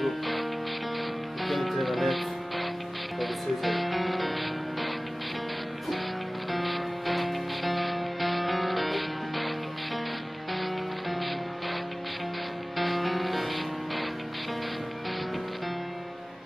algo, pequeno treinamento para vocês aí.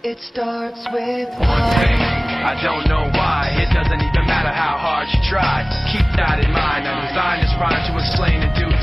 It starts with One thing, I don't know why. It doesn't even matter how hard you try. Keep that in mind. I designed this rhyme to explain in due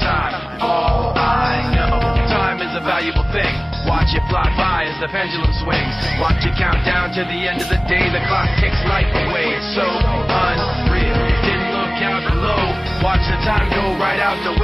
valuable thing. Watch it fly by as the pendulum swings. Watch it count down to the end of the day. The clock takes life away. It's so unreal. Didn't look out below. Watch the time go right out the